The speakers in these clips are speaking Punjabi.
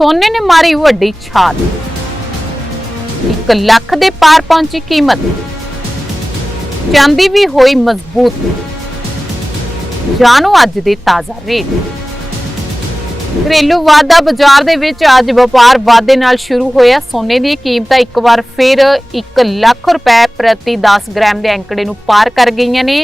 ਸੋਨੇ ਨੇ ਮਾਰੀ ਵੱਡੀ ਛਾਲ। 1 ਲੱਖ ਦੇ ਪਾਰ ਪਹੁੰਚੀ ਕੀਮਤ। ਚਾਂਦੀ ਵੀ ਹੋਈ ਮਜ਼ਬੂਤ। ਜਾਣੋ ਅੱਜ ਦੇ ਤਾਜ਼ਾ ਰੇਟ। ਘਰੇਲੂ ਵਾਧਾ ਬਾਜ਼ਾਰ ਦੇ ਵਿੱਚ ਅੱਜ ਵਪਾਰ ਵਾਧੇ ਨਾਲ ਸ਼ੁਰੂ ਹੋਇਆ। ਸੋਨੇ ਦੀ ਕੀਮਤਾਂ ਇੱਕ ਵਾਰ ਫਿਰ 1 ਲੱਖ ਰੁਪਏ ਪ੍ਰਤੀ 10 ਗ੍ਰਾਮ ਦੇ ਅੰਕੜੇ ਨੂੰ ਪਾਰ ਕਰ ਗਈਆਂ ਨੇ।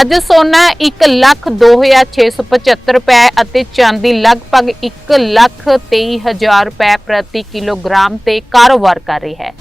ਅੱਜ ਸੋਨਾ 1 ਲੱਖ 2675 ਰੁਪਏ ਅਤੇ ਚਾਂਦੀ ਲਗਭਗ 1 ਲੱਖ 23000 ਰੁਪਏ ਪ੍ਰਤੀ ਕਿਲੋਗ੍ਰਾਮ ਤੇ ਕਾਰੋਬਾਰ ਕਰ ਰਹੀ ਹੈ।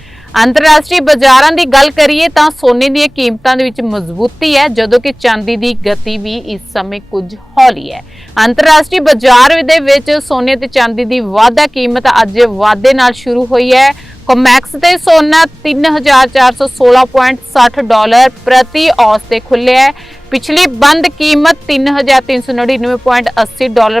ਅੰਤਰਰਾਸ਼ਟਰੀ ਬਾਜ਼ਾਰਾਂ ਦੀ ਗੱਲ ਕਰੀਏ ਤਾਂ ਸੋਨੇ ਦੀਆਂ ਕੀਮਤਾਂ ਦੇ ਵਿੱਚ ਮਜ਼ਬੂਤੀ ਹੈ, ਜਦੋਂ ਕਿ ਚਾਂਦੀ ਦੀ ਗਤੀ ਵੀ ਇਸ ਸਮੇਂ ਕੁਝ ਹੌਲੀ ਹੈ। ਅੰਤਰਰਾਸ਼ਟਰੀ ਬਾਜ਼ਾਰ ਦੇ ਵਿੱਚ ਸੋਨੇ ਤੇ ਚਾਂਦੀ ਦੀ ਵਾਧਾ ਕੀਮਤ ਅੱਜ ਵਾਧੇ ਨਾਲ ਸ਼ੁਰੂ ਹੋਈ ਹੈ। ਕੋਮੈਕਸ ਤੇ ਸੋਨਾ 3416.60 ਡਾਲਰ ਪ੍ਰਤੀ ਔਂਸ ਤੇ ਖੁੱਲਿਆ ਹੈ। ਪਿਛਲੀ ਬੰਦ ਕੀਮਤ 3399.80 ਡਾਲਰ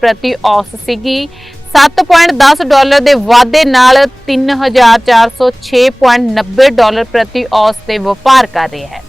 ਪ੍ਰਤੀ ਔਂਸ ਸੀਗੀ। 7.10 ਡਾਲਰ ਦੇ ਵਾਧੇ ਨਾਲ 3406.90 ਡਾਲਰ ਪ੍ਰਤੀ ਔਂਸ ਤੇ ਵਪਾਰ ਕਰ ਰਿਹਾ ਹੈ।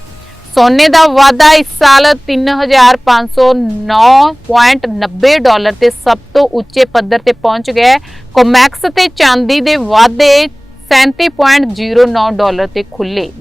ਸੋਨੇ ਦਾ ਵਾਧਾ ਇਸ ਸਾਲ 3509.90 ਡਾਲਰ ਤੇ ਸਭ ਤੋਂ ਉੱਚੇ ਪੱਧਰ ਤੇ ਪਹੁੰਚ ਗਿਆ ਹੈ। ਕੋਮੈਕਸ ਤੇ ਚਾਂਦੀ ਦੇ ਵਾਧੇ 37.09 ਡਾਲਰ ਤੇ ਖੁੱਲੇ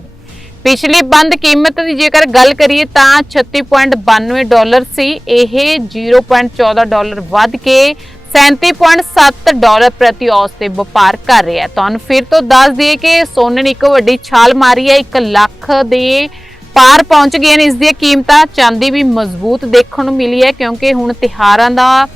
ਪਿਛਲੀ ਬੰਦ ਕੀਮਤ ਦੀ ਜੇਕਰ ਗੱਲ ਕਰੀਏ ਤਾਂ 36.92 ਡਾਲਰ ਸੀ। ਇਹ 0.14 ਡਾਲਰ ਵੱਧ ਕੇ 37.7 ਡਾਲਰ ਪ੍ਰਤੀ ਔਸ ਤੇ ਵਪਾਰ ਕਰ ਰਿਹਾ ਹੈ। ਤੁਹਾਨੂੰ ਫਿਰ ਤੋਂ ਦੱਸ ਦਈਏ ਕਿ ਸੋਨੇ ਨੇ ਇੱਕ ਵੱਡੀ ਛਾਲ ਮਾਰੀ ਹੈ। 1 ਲੱਖ ਦੇ ਪਾਰ ਪਹੁੰਚ ਗਏ ਨੇ। ਇਸ ਦੀਆਂ ਕੀਮਤਾਂ ਚਾਂਦੀ ਵੀ ਮਜ਼ਬੂਤ ਦੇਖਣ ਨੂੰ ਮਿਲੀ ਹੈ ਕਿਉਂਕਿ ਹੁਣ ਤਿਹਾਰਾਂ ਦਾ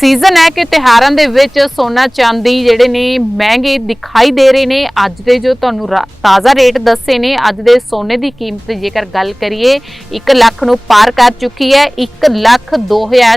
ਸੀਜ਼ਨ ਹੈ ਕਿ ਤਿਹਾਰਾਂ ਦੇ ਵਿੱਚ ਸੋਨਾ ਚਾਂਦੀ ਜਿਹੜੇ ਨੇ ਮਹਿੰਗੇ ਦਿਖਾਈ ਦੇ ਰਹੇ ਨੇ। ਅੱਜ ਦੇ ਜੋ ਤੁਹਾਨੂੰ ਰਾ- ਤਾਜ਼ਾ ਰੇਟ ਦੱਸੇ ਨੇ, ਅੱਜ ਦੇ ਸੋਨੇ ਦੀ ਕੀਮਤ ਜੇਕਰ ਗੱਲ ਕਰੀਏ 1 ਲੱਖ ਨੂੰ ਪਾਰ ਕਰ ਚੁੱਕੀ ਹੈ। 1 ਲੱਖ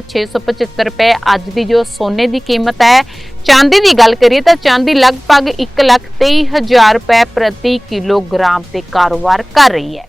2675 ਰੁਪਏ ਅੱਜ ਦੀ ਜੋ ਸੋਨੇ ਦੀ ਕੀਮਤ ਹੈ। ਚਾਂਦੀ ਦੀ ਗੱਲ ਕਰੀਏ ਤਾਂ ਚਾਂਦੀ ਲਗਭਗ 1 ਲੱਖ 23 ਹਜ਼ਾਰ ਰੁਪਏ ਪ੍ਰਤੀ ਕਿਲੋਗ੍ਰਾਮ ਤੇ ਕਾਰੋਬਾਰ ਕਰ ਰਹੀ ਹੈ।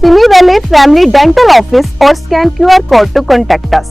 Simi Valley Family Dental Office or scan QR code to contact us.